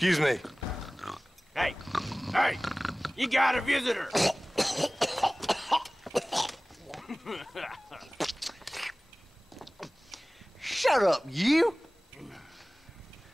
Excuse me. Hey, hey, you got a visitor. Shut up, you!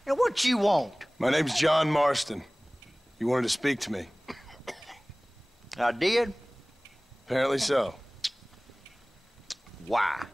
And what you want? My name's John Marston. You wanted to speak to me. I did? Apparently so. Why?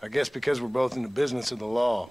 I guess because we're both in the business of the law.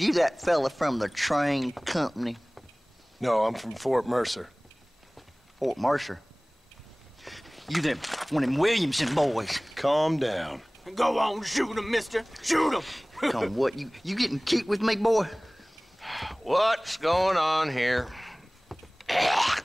You that fella from the train company, No, I'm from Fort Mercer. Fort Mercer? You them one of them Williamson boys. Calm down. Go on, shoot him, mister. Shoot him. Come what, you, you getting kicked with me, boy? What's going on here? I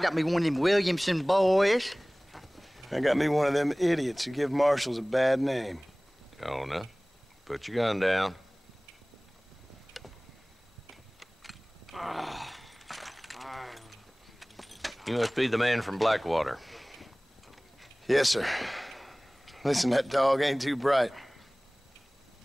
got me one of them Williamson boys. I got me one of them idiots who give marshals a bad name. Jonah, put your gun down. You must be the man from Blackwater. Yes, sir. Listen, that dog ain't too bright.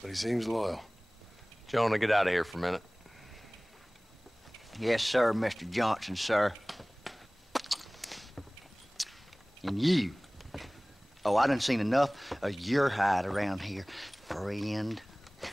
But he seems loyal. Jonah, get out of here for a minute. Yes, sir, Mr. Johnson, sir. And you. Oh, I done seen enough of your hide around here, friend.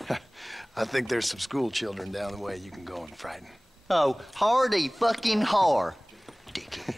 I think there's some school children down the way you can go and frighten. Oh, hardy fucking har. Dickhead.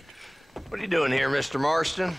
What are you doing here, Mr. Marston?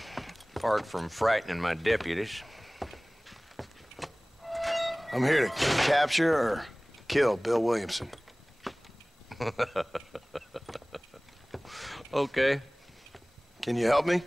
Apart from frightening my deputies. I'm here to capture or kill Bill Williamson. Okay. Can you help me?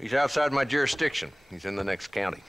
He's outside my jurisdiction. He's in the next county.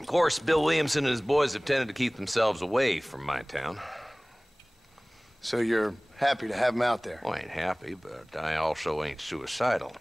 Of course, Bill Williamson and his boys have tended to keep themselves away from my town. So you're happy to have him out there? Well, I ain't happy, but I also ain't suicidal.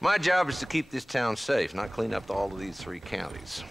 My job is to keep this town safe, not clean up all of these three counties.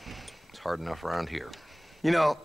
It's hard enough around here. You know,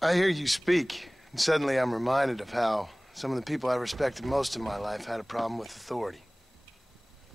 I hear you speak, and suddenly I'm reminded of how some of the people I respected most in my life had a problem with authority.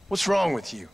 What's wrong with you?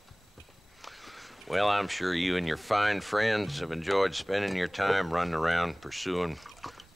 Well, I'm sure you and your fine friends have enjoyed spending your time running around pursuing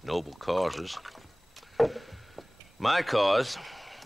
noble causes. My cause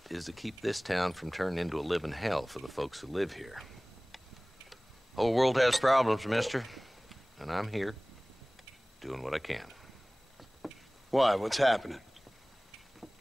is to keep this town from turning into a living hell for the folks who live here. Whole world has problems, mister, and I'm here doing what I can. Why? What's happening?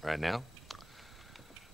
Right now,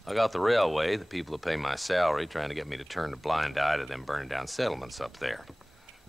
I got the railway, the people who pay my salary, trying to get me to turn a blind eye to them burning down settlements up there.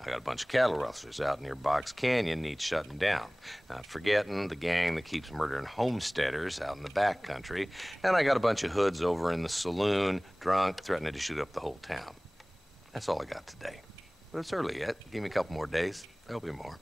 I got a bunch of cattle rustlers out near Box Canyon needs shutting down. Not forgetting the gang that keeps murdering homesteaders out in the back country. And I got a bunch of hoods over in the saloon, drunk, threatening to shoot up the whole town. That's all I got today. But it's early yet. Give me a couple more days. There'll be more.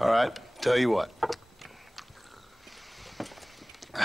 All right, tell you what.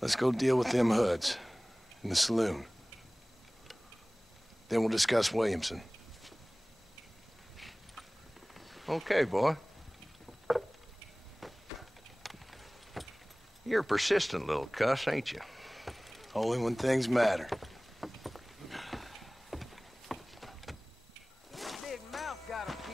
Let's go deal with them hoods in the saloon. Then we'll discuss Williamson. Okay, boy. You're a persistent little cuss, ain't you? Only when things matter.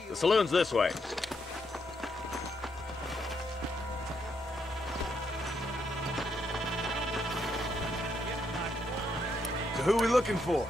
The saloon's this way. So who we looking for?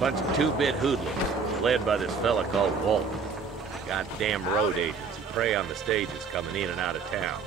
Bunch of two-bit hoodlums, led by this fella called Walton. Goddamn road agents who prey on the stages coming in and out of town.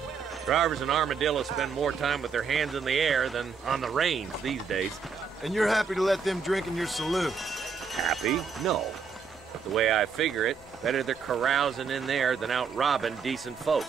Drivers in Armadillo spend more time with their hands in the air than on the reins these days. And you're happy to let them drink in your saloon? Happy? No. But the way I figure it, better they're carousing in there than out robbing decent folk.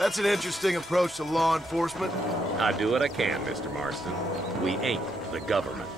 That's an interesting approach to law enforcement. I do what I can, Mr. Marston. We ain't the government.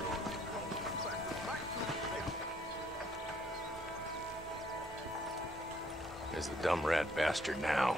Is the dumb rat bastard now.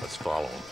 Let's follow him.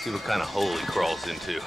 See what kind of hole he crawls into.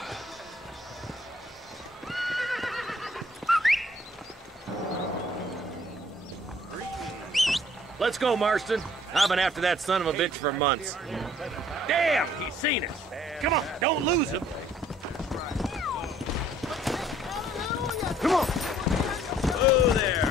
Let's go, Marston. I've been after that son of a bitch for months. Damn, he's seen us. Come on, don't lose him. Come on! Oh, there.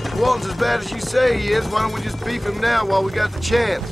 If Walton's as bad as you say he is, why don't we just beef him now while we got the chance?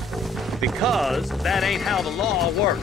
Because that ain't how the law works.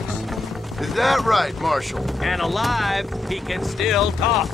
Is that right, Marshal? And alive, he can still talk.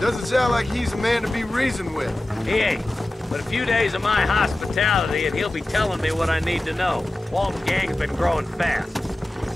Doesn't sound like he's a man to be reasoned with. He ain't. But a few days of my hospitality, and he'll be telling me what I need to know. Walton's gang's been growing fast.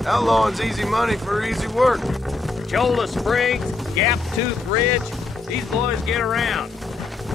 Outlawing's easy money for easy work. Cholla Springs, Gap Tooth Ridge, these boys get around.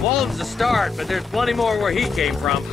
Walton's the start, but there's plenty more where he came from.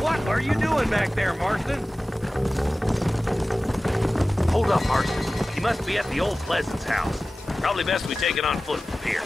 What are you doing back there, Marston? Hold up, Marston. He must be at the old Pleasance house. Probably best we take it on foot from here.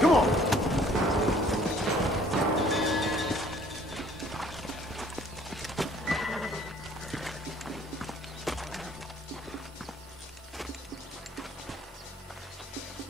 Come on!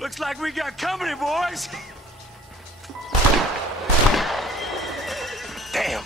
Looks like we got company, boys. Damn.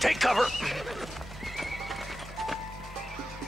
Take cover.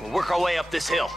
We'll work our way up this hill.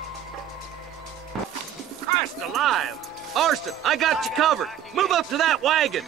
Christ alive! Marston, I got you covered. Move up to that wagon.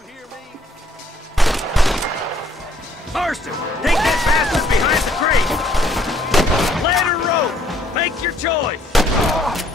Marston, take that bastard behind the crate. Ladder rope. Make your choice.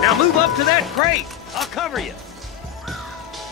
Now move up to that crate. I'll cover you.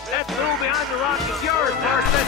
That tool behind the rock is yours, Marston.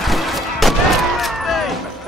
Stand with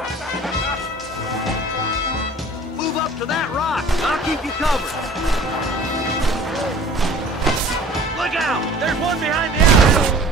me. Move up to that rock. I'll keep you covered. Look out! There's one behind the outhouse!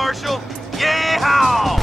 Marshal? Yeehaw!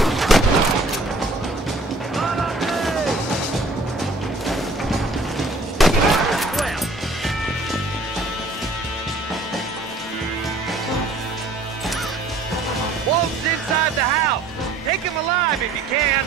Walton's inside the house. Take him alive if you can.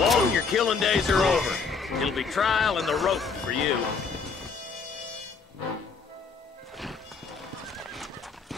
Walton, your killing days are over. It'll be trial and the rope for you.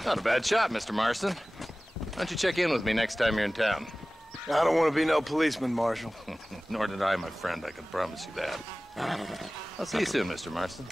Not a bad shot, Mr. Marston. Why don't you check in with me next time you're in town? I don't want to be no policeman, Marshal. Nor did I, my friend. I can promise you that. I'll see you soon, Mr. Marston.